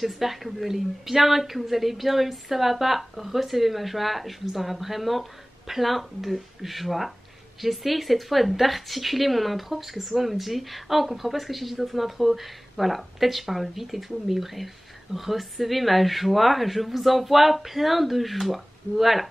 j'espère que vous allez bien, que vous allez bien même si ça va pas, recevez ma joie, je vous en ai vraiment plein de joie. J'essaie cette fois d'articuler mon intro parce que souvent on me dit « Oh on comprend pas ce que tu dis dans ton intro ». Voilà, peut-être je parle vite et tout mais bref, recevez ma joie, je vous envoie plein de joie, voilà.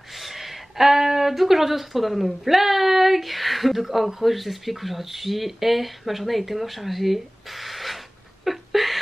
Euh, donc aujourd'hui on se retrouve dans un nouveau vlog Donc en gros je vous explique aujourd'hui Eh ma journée est tellement chargée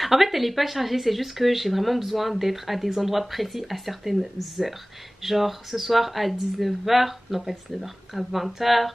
En fait elle est pas chargée c'est juste que j'ai vraiment besoin d'être à des endroits précis à certaines heures Genre ce soir à 19h, non pas 19h, à 20h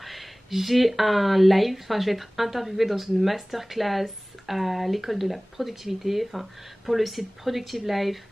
J'ai un live, enfin je vais être interviewée dans une masterclass à l'école de la productivité Enfin pour le site Productive Life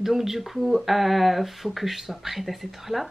donc du coup, euh, faut que je sois prête à cette heure là.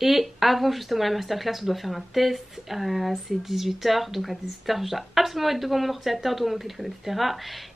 Et avant justement la masterclass, on doit faire un test. Euh, c'est 18h. Donc à 18h, je dois absolument être devant mon ordinateur, devant mon téléphone, etc.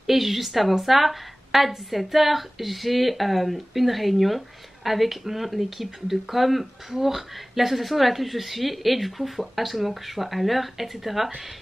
Et juste avant ça, à 17h, j'ai euh, une réunion avec mon équipe de com pour l'association dans laquelle je suis et du coup il faut absolument que je sois à l'heure etc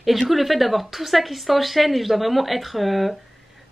et du coup le fait d'avoir tout ça qui s'enchaîne et je dois vraiment être euh,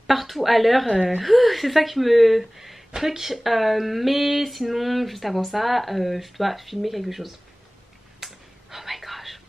partout à l'heure c'est ça qui me truc. Euh, mais sinon, juste avant ça, euh, je dois filmer quelque chose. Oh my gosh.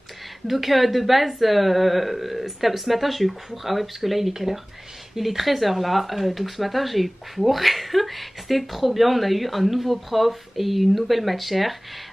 Donc euh, de base, ce matin j'ai eu cours. Ah ouais, parce que là il est quelle heure? Il est 13h là, euh, donc ce matin j'ai eu cours. C'était trop bien, on a eu un nouveau prof et une nouvelle matière.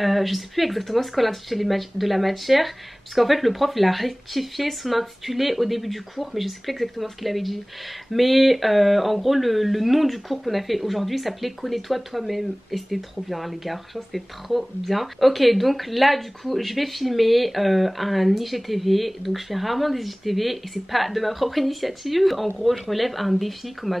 Euh, je sais plus exactement ce qu'on l'intitulé de la matière, parce qu'en fait le prof il a rectifié son intitulé au début du cours, mais je sais plus exactement ce qu'il avait dit. Mais euh, en gros le, nom du cours qu'on a fait aujourd'hui s'appelait Connais-toi toi-même. Et c'était trop bien les gars, franchement c'était trop bien. Ok donc là du coup je vais filmer un IGTV, donc je fais rarement des IGTV et c'est pas de ma propre initiative. En gros je relève un défi qu'on m'a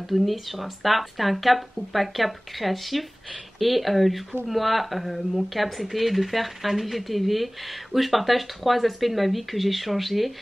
donné sur Insta. C'était un cap ou pas cap créatif. Et euh, du coup moi euh, mon cap c'était de faire un IGTV où je partage trois aspects de ma vie que j'ai changé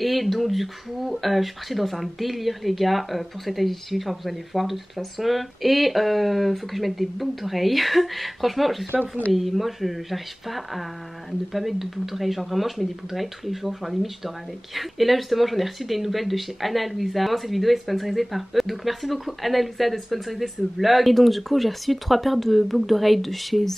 et donc du coup euh, je suis partie dans un délire les gars euh, pour cette édition, enfin vous allez voir de toute façon. Et euh, faut que je mette des boucles d'oreilles. Franchement je sais pas vous mais moi j'arrive pas à ne pas mettre de boucles d'oreilles. Genre vraiment je mets des boucles d'oreilles tous les jours, genre limite je dors avec. Et là justement j'en ai reçu des nouvelles de chez Anna Louisa. Cette vidéo est sponsorisée par eux. Donc merci beaucoup Anna Louisa de sponsoriser ce vlog. Et donc du coup j'ai reçu trois paires de boucles d'oreilles de chez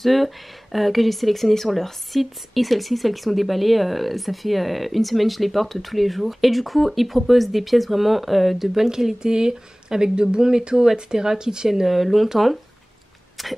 eux que j'ai sélectionnées sur leur site. Et celles-ci, celles qui sont déballées, ça fait une semaine que je les porte tous les jours et du coup, ils proposent des pièces vraiment euh, de bonne qualité, avec de bons métaux, etc. qui tiennent euh, longtemps.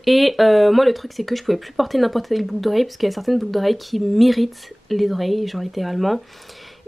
Et euh, moi le truc c'est que je pouvais plus porter n'importe quelle boucle d'oreille parce qu'il y a certaines boucles d'oreilles qui m'irritent les oreilles genre littéralement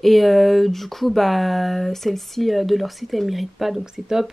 et du coup bah celle-ci de leur site elle m'irrite pas donc c'est top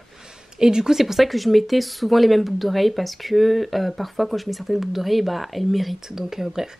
et du coup c'est pour ça que je mettais souvent les mêmes boucles d'oreilles parce que parfois quand je mets certaines boucles d'oreilles bah elles méritent donc bref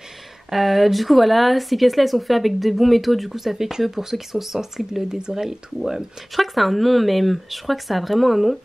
euh, du coup voilà, ces pièces là elles sont faites avec des bons métaux du coup ça fait que pour ceux qui sont sensibles des oreilles et tout, euh, je crois que c'est un nom même, je crois que ça a vraiment un nom.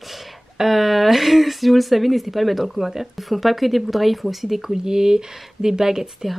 Euh, si vous le savez n'hésitez pas à le mettre dans le commentaire. Ils font pas que des boucles d'oreilles, ils font aussi des colliers, des bagues etc.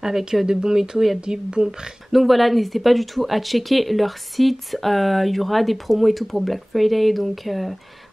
Avec de bons métaux et à des bons prix. Donc voilà n'hésitez pas du tout à checker leur site, il y aura des promos et tout pour Black Friday donc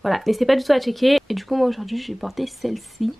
voilà n'hésitez pas du tout à checker. Et du coup moi aujourd'hui je vais porter celle-ci.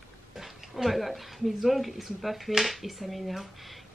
Oh my god, mes ongles ils sont pas faits et ça m'énerve.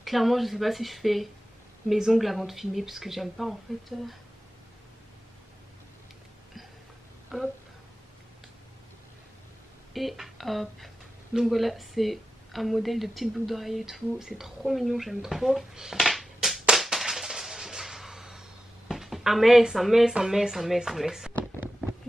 Clairement je sais pas si je fais mes ongles avant de filmer parce que j'aime pas en fait. Hop. Et hop. Donc voilà c'est un modèle de petite boucle d'oreille et tout. C'est trop mignon, j'aime trop. Un mess, un mess, un mess, un mess, un mess.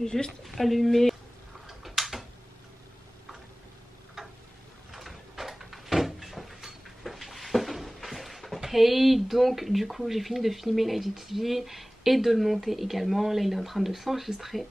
Juste allumer donc du coup j'ai fini de filmer l'IGTV et de le monter également. Là il est en train de s'enregistrer.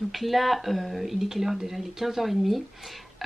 Donc là euh, il est quelle heure déjà? Il est 15h30.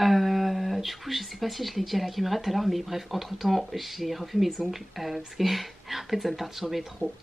Euh, du coup je sais pas si je l'ai dit à la caméra tout à l'heure mais bref entre temps j'ai refait mes ongles euh, parce que en fait ça me perturbait trop.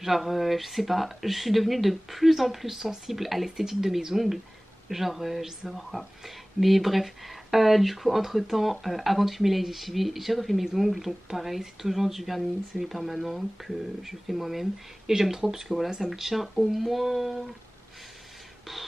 Genre je sais pas, je suis devenue de plus en plus sensible à l'esthétique de mes ongles. Genre je sais pas pourquoi. Mais bref, euh, du coup entre temps euh, avant de filmer la IGTV j'ai refait mes ongles donc pareil c'est toujours du vernis semi-permanent que je fais moi-même et j'aime trop parce que voilà ça me tient au moins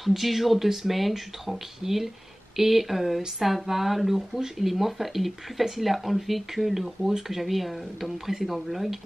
10 jours, 2 semaines, je suis tranquille et euh, ça va, le rouge il est, moins il est plus facile à enlever que le rose que j'avais dans mon précédent vlog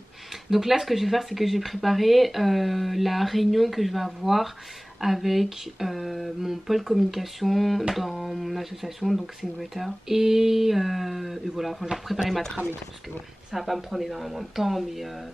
donc là ce que je vais faire c'est que j'ai préparé la réunion que je vais avoir avec euh, mon pôle communication dans mon association, donc Singletter. Et, euh, voilà, enfin, genre préparer ma trame et tout, parce que bon, ça va pas me prendre énormément de temps, mais euh,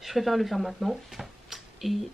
je préfère le faire maintenant. Et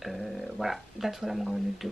voilà, that's what I'm gonna do.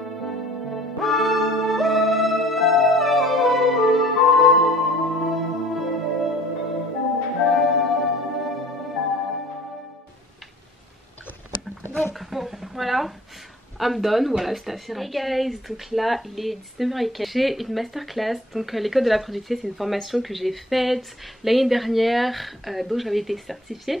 Voilà c'était assez rapide. Hey guys, donc là il est 19h15. J'ai une masterclass, donc euh, l'école de la productivité c'est une formation que j'ai faite l'année dernière, euh, dont j'avais été certifiée.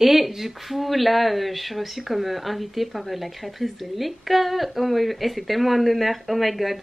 Et du coup là euh, je suis reçue comme invitée par la créatrice de l'école. Oh my god, c'est tellement un honneur, oh my god.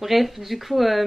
Bref, du coup là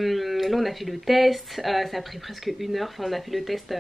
on a fait le test, ça a pris presque une heure, enfin on a fait le test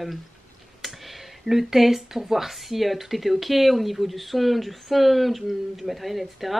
le test pour voir si euh, tout était ok au niveau du son, du fond, du, matériel, etc.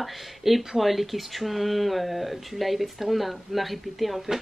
Et pour les questions euh, du live, etc. On a, on a répété un peu.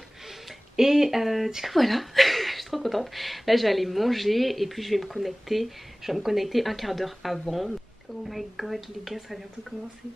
Et euh, du coup voilà, je suis trop contente. Là je vais aller manger et puis je vais me connecter. Je vais me connecter un quart d'heure avant. Oh my god les gars, ça va bientôt commencer.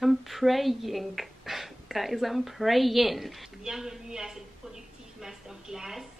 I'm praying. Guys, I'm praying. Bienvenue à cette productive masterclass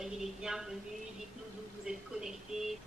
soyez les bienvenus, dites-nous d'où vous êtes connectés.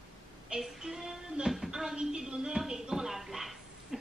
Est-ce que notre invitée d'honneur est dans la place?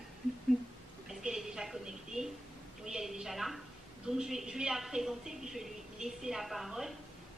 Est-ce qu'elle est déjà connectée? Oui, elle est déjà là. Donc je vais, la présenter puis je vais lui laisser la parole.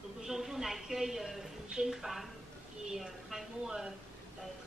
Donc aujourd'hui on accueille euh, une jeune femme qui est euh, vraiment euh,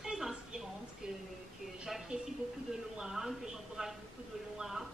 très inspirante, que, que j'apprécie beaucoup de loin, que j'encourage beaucoup de loin,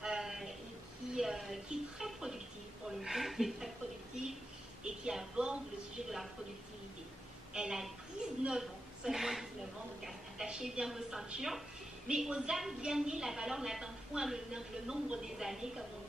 et qui, qui est très productive pour le coup, qui est très productive et qui aborde le sujet de la productivité. Elle a 19 ans, seulement 19 ans, donc attachez bien vos ceintures. Mais aux âmes bien nées, la valeur n'atteint point le, le nombre des années, comme on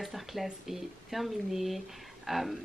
masterclass est terminée. Um,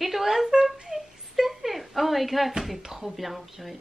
it was amazing! Oh my god, c'était trop bien, purée.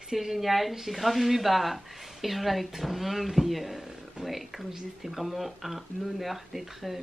C'était génial. J'ai grave aimé bah, échanger avec tout le monde. Et euh, ouais, comme je disais, c'était vraiment un honneur d'être euh,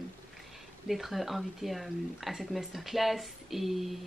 d'être invitée à, à cette masterclass. Et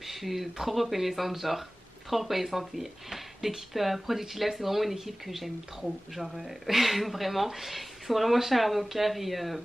je suis trop reconnaissante, genre trop reconnaissante et l'équipe euh, Productive Lab c'est vraiment une équipe que j'aime trop genre euh, vraiment sont vraiment chers à mon cœur et euh,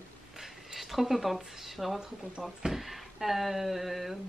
je suis trop contente. Je suis vraiment trop contente.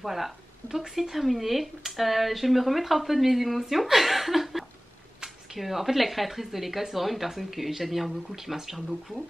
Voilà. Donc c'est terminé. Je vais me remettre un peu de mes émotions. Parce que en fait la créatrice de l'école c'est vraiment une personne que j'admire beaucoup qui m'inspire beaucoup.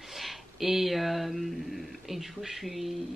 Et, du coup je suis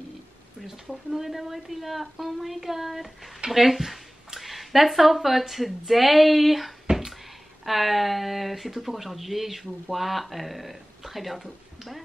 je suis trop honorée d'avoir été là. Oh my god. Bref. That's all for today. Euh, c'est tout pour aujourd'hui. Je vous vois euh, très bientôt.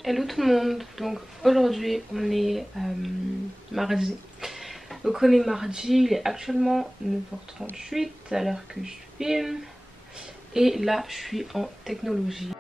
Hello tout le monde. Donc aujourd'hui on est euh, mardi. Donc on est mardi. Il est actuellement 9h38 à l'heure que je filme. Et là je suis en technologie.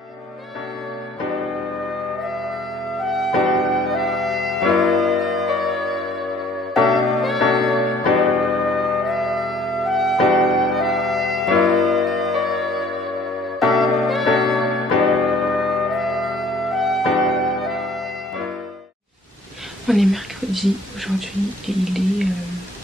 On est mercredi aujourd'hui et il est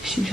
6h50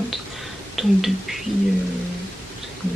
euh, donc depuis euh,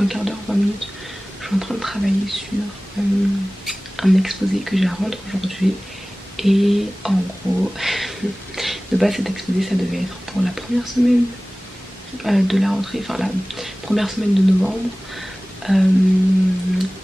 un quart d'heure, 20 minutes je suis en train de travailler sur euh, un exposé que j'ai à rendre aujourd'hui. Et en gros de base cet exposé ça devait être pour la première semaine de la rentrée, enfin la première semaine de novembre.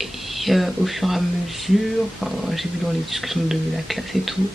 Et au fur et à mesure, j'ai vu dans les discussions de la classe et tout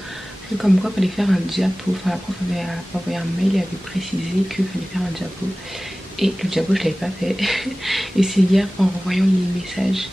comme quoi il fallait faire un diapo. Enfin, la prof avait envoyé un mail et avait précisé qu'il fallait faire un diapo. Et le diapo, je l'avais pas fait. et c'est hier, en renvoyant les messages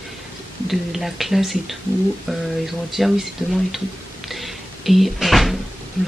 de la classe et tout, euh, ils ont dit ah oui, c'est demain et tout. Et, euh,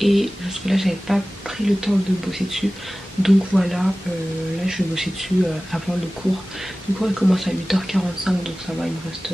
et jusque là j'avais pas pris le temps de bosser dessus. Donc voilà, euh, là je vais bosser dessus euh, avant le cours. Le cours il commence à 8h45 donc ça va, il me reste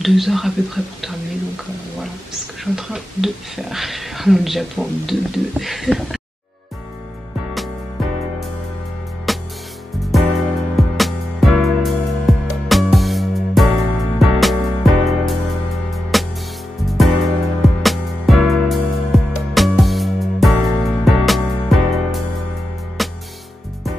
2 heures à peu près pour terminer. Donc voilà ce que je suis en train de faire. Mon Japon en 2-2.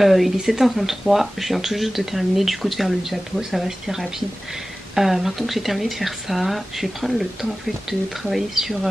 Euh, il est 7h33, je viens tout juste de terminer du coup de faire le diapo, ça va c'était rapide. Euh, maintenant que j'ai terminé de faire ça, je vais prendre le temps en fait de travailler sur, euh,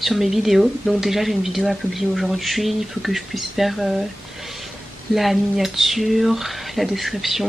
sur mes vidéos. Donc déjà j'ai une vidéo à publier aujourd'hui, il faut que je puisse faire la miniature, la description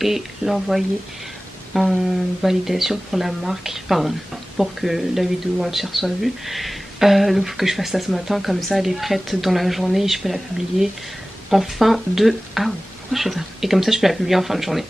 et l'envoyer en validation pour la marque, enfin pour que la vidéo entière soit vue. Donc il faut que je fasse ça ce matin, comme ça elle est prête dans la journée et je peux la publier en fin de... Ah pourquoi je fais ça Et comme ça je peux la publier en fin de journée.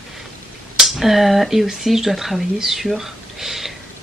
Euh, et aussi je dois travailler sur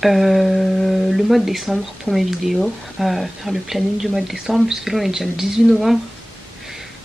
euh, le mois de décembre pour mes vidéos, faire le planning du mois de décembre, puisque là on est déjà le 18 novembre.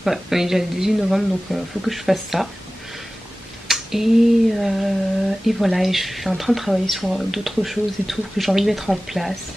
Ouais, on est déjà le 18 novembre donc il faut que je fasse ça. Et, et, voilà, et je suis en train de travailler sur d'autres choses et tout que j'ai envie de mettre en place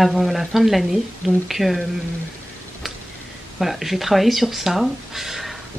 avant la fin de l'année. Donc euh, voilà, je vais travailler sur ça.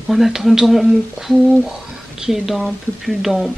En attendant mon cours qui est dans un peu plus dans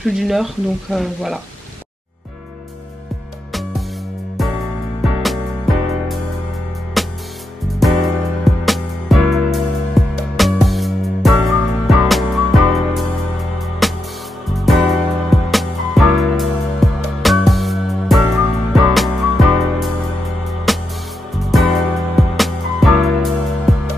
plus d'une heure. Donc euh, voilà.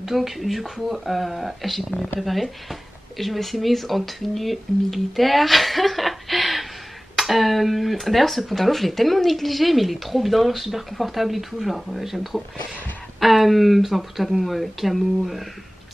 Donc du coup euh, j'ai pu me préparer. Je me suis mise en tenue militaire. Euh, d'ailleurs ce pantalon je l'ai tellement négligé mais il est trop bien, super confortable et tout, genre euh, j'aime trop. c'est un pantalon camo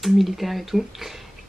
militaire et tout.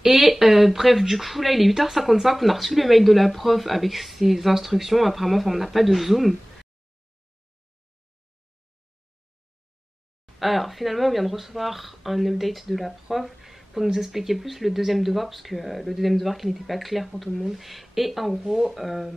Et bref du coup là il est 8h55, on a reçu le mail de la prof avec ses instructions, apparemment on n'a pas de zoom. Alors finalement on vient de recevoir un update de la prof pour nous expliquer plus le deuxième devoir parce que euh, le deuxième devoir qui n'était pas clair pour tout le monde. Et en gros euh,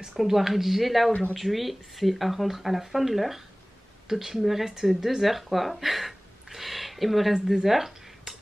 ce qu'on doit rédiger là aujourd'hui c'est à rendre à la fin de l'heure. Donc il me reste deux heures quoi. il me reste deux heures.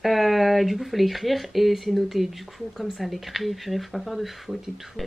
Euh, du coup il faut l'écrire et c'est noté. Du coup comme ça l'écrit, il faut pas faire de fautes et tout.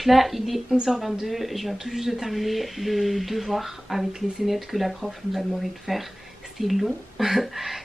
Donc là il est 11h22, je viens tout juste de terminer le devoir avec les scénettes que la prof nous a demandé de faire. C'était long,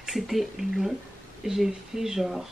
c'était long, j'ai fait genre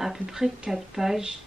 à peu près 4 pages.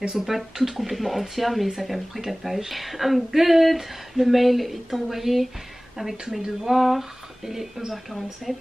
Elles sont pas toutes complètement entières mais ça fait à peu près 4 pages. I'm good, le mail est envoyé avec tous mes devoirs, il est 11h47.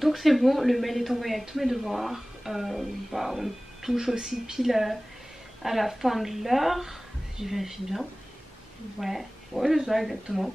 donc c'est bon, le mail est envoyé avec tous mes devoirs. Euh, bah, on touche aussi pile... à à la fin de l'heure. Si je vérifie bien. Ouais, ouais c'est ça exactement.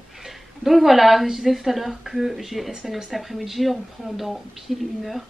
Donc voilà, je disais tout à l'heure que j'ai espagnol cet après-midi. On prend dans pile une heure.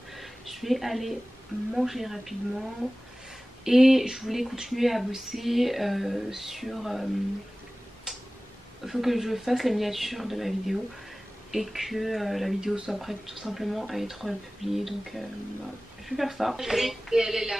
Je vais aller manger rapidement. Et je voulais continuer à bosser euh, sur... Il euh, faut que je fasse la miniature de ma vidéo et que euh, la vidéo soit prête tout simplement à être publiée. Donc je vais faire ça. Et elle est là.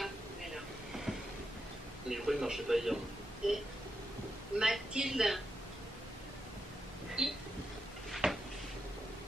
Mais pourquoi il marchait pas hier Mathilde.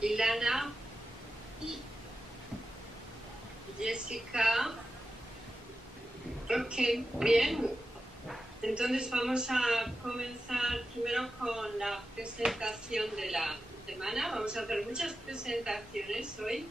Ilana, Jessica. Ok, bien. Entonces vamos a comenzar primero con la presentación de la semana. Vamos a hacer muchas presentaciones hoy.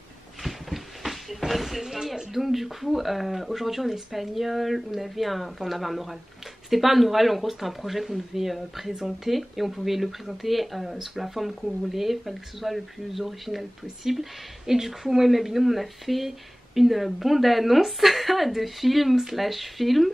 Donc du coup, euh, aujourd'hui en espagnol, on avait un, enfin on avait un oral. C'était pas un oral, en gros c'était un projet qu'on devait euh, présenter et on pouvait le présenter euh, sous la forme qu'on voulait. Il fallait que ce soit le plus original possible. Et du coup, moi et ma binôme, on a fait une bande annonce de film slash film.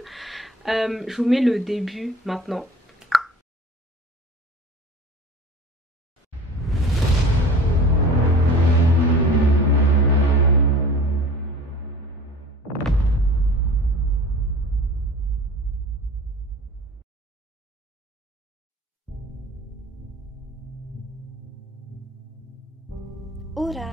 je vous mets le début maintenant.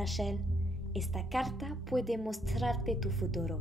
Rachel, esta carta puede mostrarte tu futuro.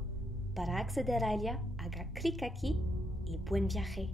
Para acceder a ella, haga clic aquí y buen viaje.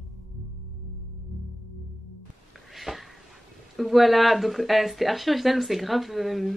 Voilà, donc euh, c'était archi original, on s'est grave, euh,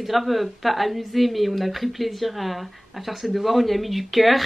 grave euh, pas amusé mais on a pris plaisir à, à, faire ce devoir, on y a mis du cœur.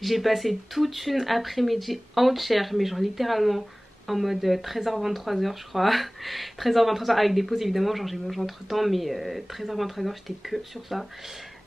J'ai passé toute une après-midi entière, mais genre littéralement en mode 13h-23h euh, je crois. 13h-23h avec des pauses évidemment genre j'ai mangé entre temps mais 13h-23h euh, j'étais que sur ça.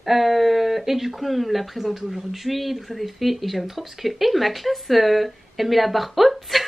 Euh, et du coup on l'a présenté aujourd'hui donc ça s'est fait et j'aime trop parce que et ma classe elle met la barre haute.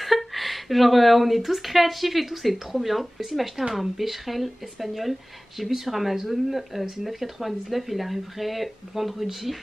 Genre on est tous créatifs et tout c'est trop bien. J'ai aussi m'acheter un bécherel espagnol. J'ai vu sur Amazon c'est 9,99 et il arriverait vendredi.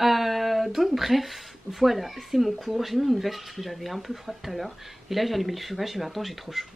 Donc bref voilà, c'est mon cours. J'ai mis une veste parce que j'avais un peu froid tout à l'heure. Et là j'ai allumé le chauffage et maintenant j'ai trop chaud.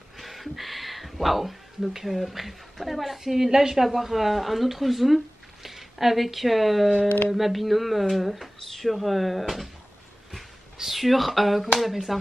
Waouh Donc euh, bref, voilà voilà. Là je vais avoir euh, un autre zoom avec euh, ma binôme sur... sur... comment on appelle ça?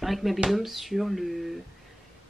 Avec ma binôme sur le...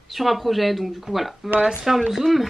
Sur un projet. Donc du coup voilà, on va se faire le zoom.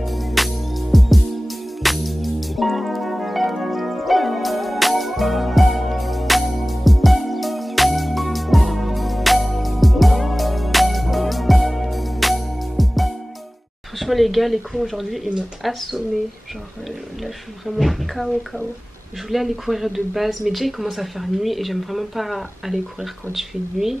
Les cours aujourd'hui ils m'ont assommé. Genre euh, là je suis vraiment KO KO. Je voulais aller courir de base mais déjà il commence à faire nuit et j'aime vraiment pas aller courir quand il fait nuit.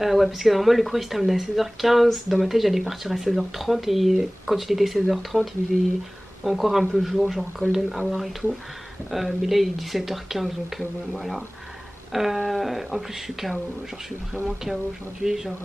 Euh, ouais parce que normalement le cours il se termine à 16h15. Dans ma tête j'allais partir à 16h30 et quand il était 16h30 il faisait encore un peu jour genre golden hour et tout. Euh, mais là il est 17h15 donc bon voilà. en plus je suis KO, genre je suis vraiment KO aujourd'hui, genre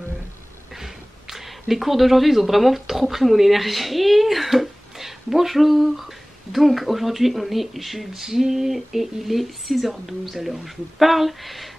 les cours d'aujourd'hui, ils ont vraiment trop pris mon énergie. Bonjour donc aujourd'hui on est jeudi et il est 6h12 alors je vous parle.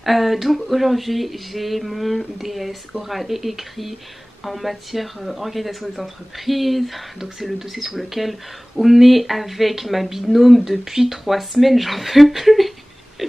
Euh, donc aujourd'hui j'ai mon DS oral et écrit en matière euh, organisation des entreprises. Donc c'est le dossier sur lequel on est avec ma binôme depuis 3 semaines, j'en peux plus.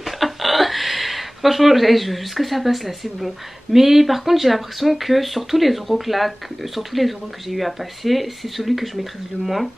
Franchement, juste que ça passe là, c'est bon. Mais par contre, j'ai l'impression que sur tous les euros que les que j'ai eu à passer, c'est celui que je maîtrise le moins.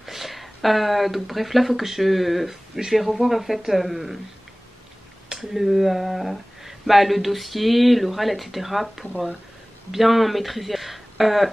Euh, donc bref, là, faut que je, je vais revoir en fait euh, le, euh, bah, le dossier, l'oral, etc. pour bien maîtriser.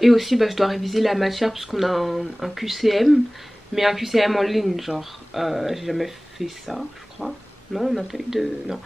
et aussi, bah, je dois réviser la matière parce qu'on a un, QCM, mais un QCM en ligne, genre, j'ai jamais fait ça, je crois. Non, on n'a pas eu de... Non.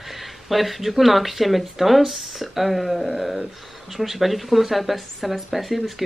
Bref, du coup on a un QCM à distance. Euh, franchement je sais pas du tout comment ça va, ça va se passer parce que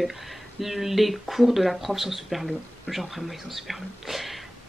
les cours de la prof sont super longs. Genre vraiment ils sont super longs.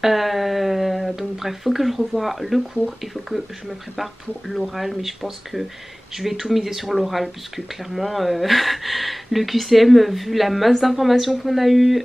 Euh, donc bref, faut que je revoie le cours, il faut que je me prépare pour l'oral, mais je pense que je vais tout miser sur l'oral puisque clairement euh, le QCM, vu la masse d'informations qu'on a eu,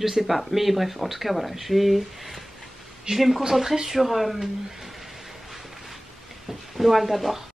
je sais pas. Mais bref, en tout cas voilà, je vais, je vais me concentrer sur l'oral d'abord.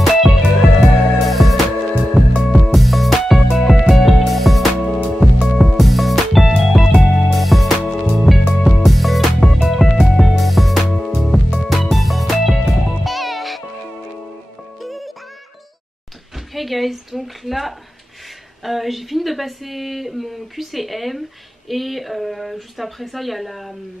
Passer mon QCM et euh, juste après ça il y a la hum,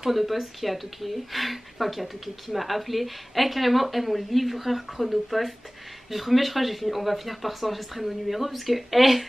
chronopost qui a toqué, enfin qui a toqué, qui m'a appelé. Elle carrément est mon livreur chronopost. Je promets je crois on va finir par s'enregistrer nos numéros parce que eh,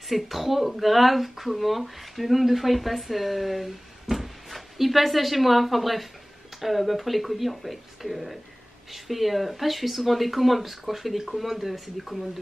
c'est trop grave comment le nombre de fois il passe, euh, il passe chez moi, enfin bref. Bah, pour les colis en fait parce que je fais euh, pas je fais souvent des commandes parce que quand je fais des commandes c'est des commandes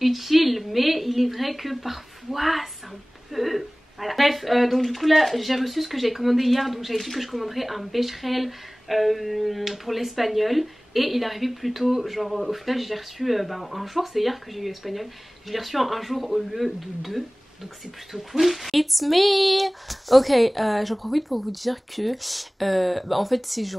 utiles mais il est vrai que parfois c'est un peu voilà. Bref, euh, donc du coup là j'ai reçu ce que j'ai commandé hier donc j'avais dit que je commanderais un becherel euh, pour l'espagnol et il est arrivé plutôt genre au final j'ai reçu bah, un jour, c'est hier que j'ai eu espagnol, j'ai reçu un jour au lieu de deux donc c'est plutôt cool. It's me Ok, euh, j'en profite pour vous dire que euh, bah, en fait si je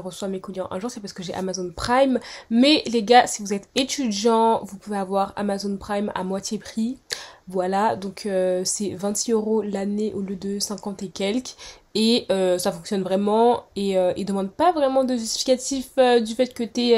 reçois mes colis un jour c'est parce que j'ai Amazon Prime. Mais les gars, si vous êtes étudiant, vous pouvez avoir Amazon Prime à moitié prix. Voilà, donc euh, c'est 26 euros l'année au lieu de 50 et quelques. Et euh, ça fonctionne vraiment et euh, il demande pas vraiment de justificatif du fait que t'es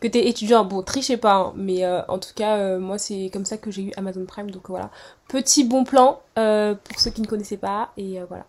que t'es étudiant. Bon, trichez pas, hein, mais en tout cas moi c'est comme ça que j'ai eu Amazon Prime. Donc voilà, petit bon plan pour ceux qui ne connaissaient pas et voilà.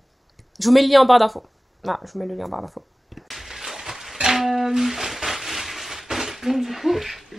Je vous mets le lien en barre d'infos. Ah, je vous mets le lien en barre d'infos. donc du coup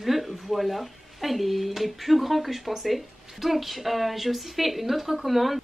le voilà. Ah, il est, plus grand que je pensais. Donc euh, j'ai aussi fait une autre commande.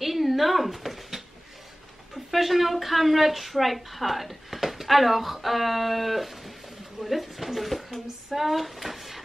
Énorme Professional Camera Tripod. Alors, euh, voilà, ça se présente comme ça.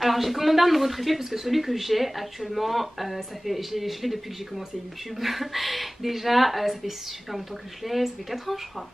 Alors j'ai commandé un nouveau trépied parce que celui que j'ai actuellement, euh, ça fait, je l'ai depuis que j'ai commencé YouTube. Déjà, ça fait super longtemps que je l'ai, ça fait 4 ans je crois.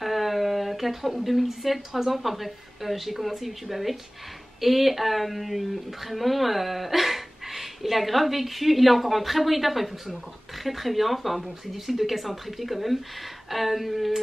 4 ans ou 2017, 3 ans, enfin bref, euh, j'ai commencé YouTube avec. Et euh, vraiment, euh, il a grave vécu. Il est encore en très bon état, enfin il fonctionne encore très très bien. Enfin bon, c'est difficile de casser un trépied quand même.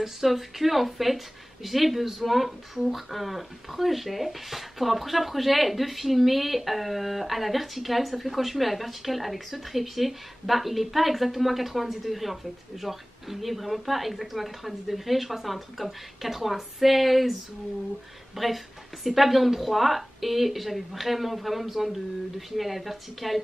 sauf que en fait, j'ai besoin pour un projet, pour un prochain projet de filmer à la verticale. Sauf que quand je filme à la verticale avec ce trépied, bah il n'est pas exactement à 90 degrés en fait. Genre il est vraiment pas exactement à 90 degrés. Je crois que c'est un truc comme 96 ou Bref, c'est pas bien droit et j'avais vraiment vraiment besoin de, filmer à la verticale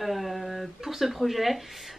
euh, pour ce projet.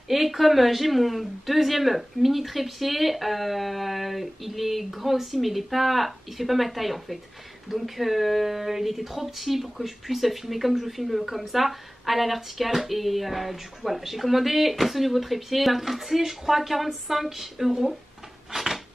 Et comme euh, j'ai mon deuxième mini trépied, euh, il est grand aussi mais il est pas, il fait pas ma taille en fait. Donc il était trop petit pour que je puisse filmer comme je filme comme ça à la verticale et du coup voilà j'ai commandé ce nouveau trépied. Il m'a coûté je crois 45 euros.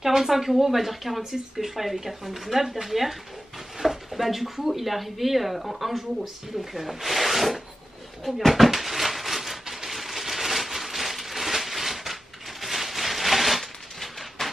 45 euros on va dire 46 parce que je crois qu'il y avait 99 derrière bah du coup il est arrivé euh, en un jour aussi donc euh, trop bien.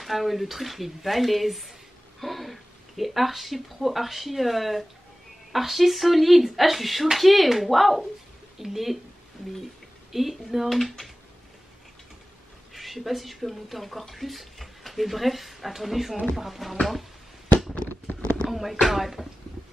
Ah ouais le truc il est balèze. Il est archi pro, archi, euh, archi solide. Ah je suis choquée, waouh Il est énorme. Je sais pas si je peux monter encore plus. Mais bref, attendez je vous montre par rapport à moi. Oh my god.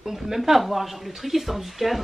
On peut même pas voir, genre le truc il sort du cadre.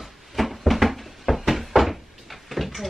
Oh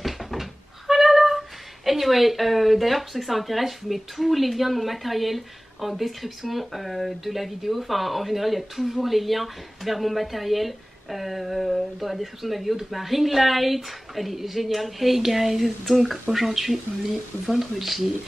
là là Anyway, euh, d'ailleurs pour ceux que ça intéresse, je vous mets tous les liens de mon matériel en description euh, de la vidéo. Enfin en général il y a toujours les liens vers mon matériel. Euh, dans la description de ma vidéo donc ma ring light elle est géniale hey guys donc aujourd'hui on est vendredi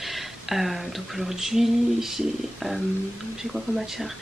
donc aujourd'hui j'ai quoi comme matière?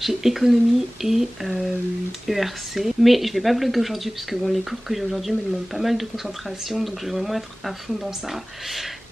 J'ai économie et ERC. Euh, e Mais je vais pas bloguer aujourd'hui parce que bon, les cours que j'ai aujourd'hui me demandent pas mal de concentration. Donc je vais vraiment être à fond dans ça.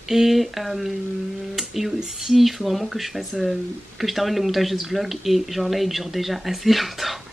Et, euh, aussi il faut vraiment que je fasse euh, que je termine le montage de ce vlog et genre là il dure déjà assez longtemps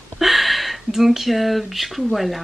donc du coup voilà.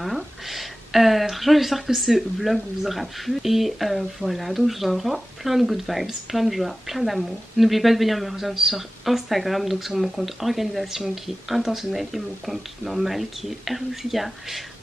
Euh, franchement j'espère que ce vlog vous aura plu. Et euh, voilà. Donc je vous envoie plein de good vibes, plein de joie, plein d'amour. N'oubliez pas de venir me rejoindre sur Instagram donc sur mon compte organisation qui est intentionnel et mon compte normal qui est Erlucia.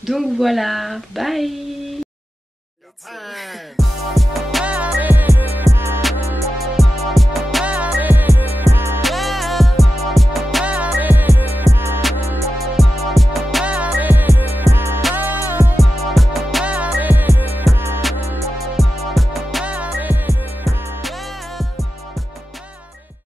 Donc voilà, bye